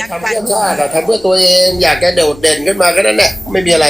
นักทำการเพื่อเมืองชาติอะทำเพื่อตัวเองอยากจะโดดเด่นขึ้นมาก็นั่นแหละไม่มีอะไร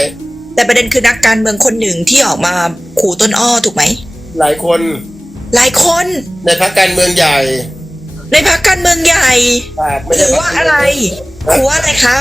แต่ประเด็นคือนักการเมืองคนหนึ่งที่ออกมาขู่ต้นอ้อถูกไหมหลายคน หลายคนในพรรคการเมืองใหญ่ ในพรรคการเมืองใหญ่ครับไม่หใช่รือว่าอะไรขู่ว่าอะไรคะ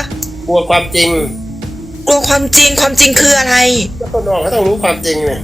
กลัวความจริง กลัวความจริงความจริงคืออะไรก็ต้นน้องเขาต้องรู้ความจริงเนี่ย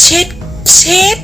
เช็ดเช็ด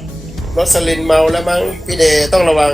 รสลินเมาแล้วมั้งพี่เดต้องระวัง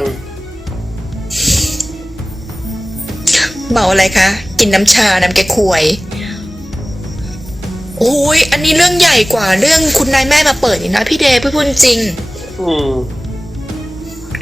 เมาอะไรคะ กินน้ำชา น้ำแกควย โอ้ย อันนี้เรื่องใหญ่กว่าเรื่องคุณนายแม่มาเปิดอีกนะพี่เดย์พูดจริง อืม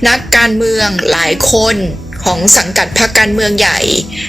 นักการเมืองหลายคนของสังกัดพรรคการเมืองใหญ่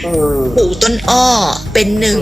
อืมปู่ต้นอ้อเป็นหนึ่ง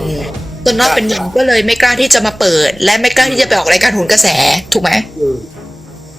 ต้นอ้อเป็นหนึ่งก็เลยไม่กล้าที่จะมาเปิด และไม่กล้าที่จะไปออกรายการโหุนกระแสถูกไหมอืม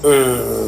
อืม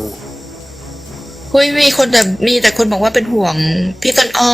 เฮ้ยมีคนแต่มีแต่คนบอกว่าเป็นห่วงพี่ต้นอ้อ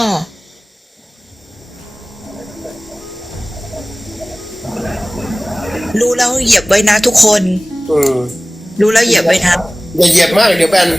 รู้แล้วเหยียบไว้นะทุกคน อืมรู้แล้วเหยียบไว้นะ อย่าเหยียบมากเดี๋ยวแบน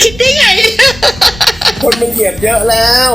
คิดได้ไง คนมันเหยียบเยอะแล้ว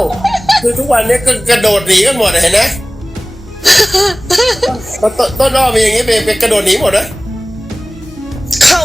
คือทุกวันนี้ก็กระโดดหนีกันหมดอะเห็นไหมต้นต้นต้นอ้อมีอย่างนี้เป็นเป็นกระโดดหนีหมดนะเขา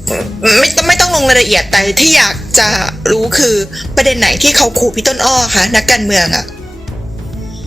ไม่ต้องไม่ต้อ งลงรายละเอียดแต่ที่อยากจะรู้คือประเด็นไหนที่เขาขู่พี่ต้นอ้อคะนักการเมืองอะ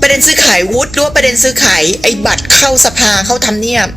ประเด็นซื้อขายวุฒิหรือว่าประเด็นซื้อขายไอ้บัตรเข้าสภาเข้าทำเนียบ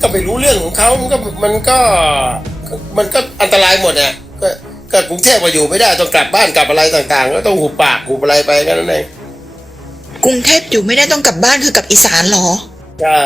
ก็ไปรู้เรื่องของเขามันก็มันก็มันก็อันตรายหมดอะก็ก็กรุงเทพมาอยู่ไม่ได้ต้องกลับบ้านกลับอะไรต่างๆ ก็ต้องหุบปากหุบอะไรไปกันนั่นเองกรุงเทพอยู่ไม่ได้ต้องกลับบ้านคือกลับอีสานเหรอ ใช่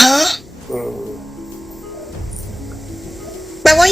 ฮะอืมแปลว่า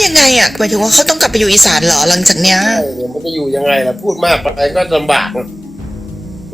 ยังไงอะหมายถึงว่าเขาต้องกลับไปอยู่อีสานเหรอหลังจากเนี้ย ใช่เดี๋ยวมันจะอยู่ยังไงล่ะพูดมากไปก็ลำบากอะ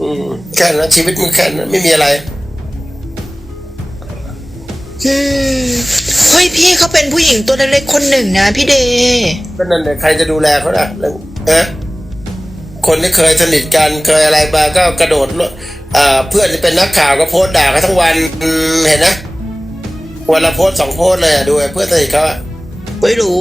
อืมแค่นั้นชีวิตมันแค่นั้นไม่มีอะไร อืมเฮ้ยพี่เขาเป็นผู้หญิงตัวเล็กๆคนหนึ่งนะพี่เดย์ก็นั่นเลยใครจะดูแลเขาล่ะแล้วนะคนที่เคยสนิทกันเคยอะไรมาก็กระโดดลเอ่อเพื่อนที่เป็นนักข่าวก็โพสต์ด่าเขาทั้งวันอืมเห็นนะวันละโพสต์สองโพสต์เลยอะดูไอ้เพื่อนสนิทเขาอะ ไม่รู้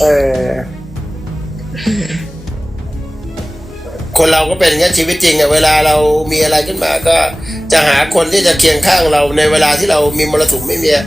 เออ คนเราก็เป็นอย่างนี้นชีวิตจริงอะเวลาเรามีอะไรขึ้นมาก็จะหาคนที่จะเคียงข้างเราในเวลาที่เรามีมรสุมไม่มีอะ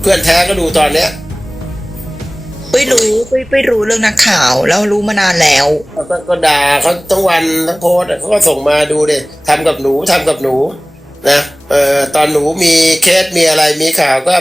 เพื่อนแท้ก็ดูตอนเนี้ยไม่รู้ไม่ไม่รู้เรื่องนักข่าวแล้วรู้มานานแล้วก็ก็ด่าเขาทั้งวันทั้งโพสต์อะเขาก็ส่งมาดูเด็ทำกับหนูทำกับหนู นะเออตอนหนูมีเคสมีอะไรมีข่าวก็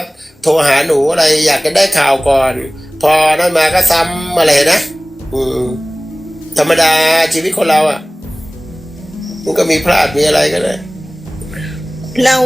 โทรหาหนูอะไรอยากจะได้ข่าวก่อน พอนั้นมาก็ซ้ำอะไรนะอืมธรรมดาชีวิตคนเราอะ มันก็มีพลาดมีอะไรก็ได้แล้ว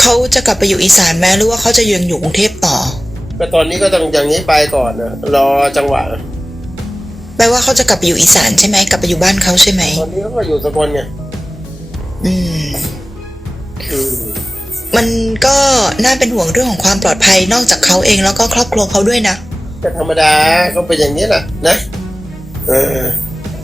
เขาจะกลับไปอยู่อีสานไหมหรือว่าเขาจะยังอยู่กรุงเทพต่อก็ตอนนี้ก็ต้องอย่างนี้ไปก่อนนะรอจังหวะแปลว่าเขาจะกลับไปอยู่อีสานใช่ไหมกลับไปอยู่บ้านเขาใช่ไหมตอนนี้เขาก็อยู่สกลไงอืมอืม มันก็น่าเป็นห่วงเรื่องของความปลอดภัยนอกจากเขาเองแล้วก็ครอบครัวเขาด้วยนะก็ธรรมดาก็เป็นอย่างนี้แหละนะเออ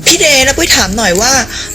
พี่เดย์แล้วปุ้ยถามหน่อยว่า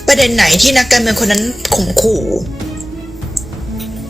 ประเด็นไหนที่นักการเมืองคนนั้นข่มขู่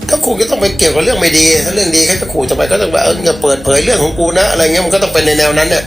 ก็ครูก็ต้องไปเกี่ยวกับเรื่องไม่ดีถ้าเรื่องดีเขาจะขู่ทำไมก็ต้องแบบเอออย่าเปิดเผยเรื่องของกูนะอะไรเงี้ยมันก็ต้องเป็นในแนวนั้นเนี่ย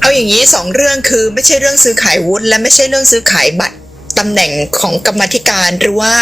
เอาอย่างนี้สองเรื่องคือไม่ใช่เรื่องซื้อขายวุฒิและไม่ใช่เรื่องซื้อขายบัตรตำแหน่งของกรรมาธิการหรือว่า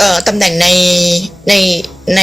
เอ่อตำแหน่งในในใน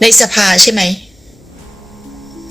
ในสภาใช่ไหม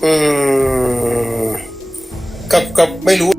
อืมก็ก็ไม่รู้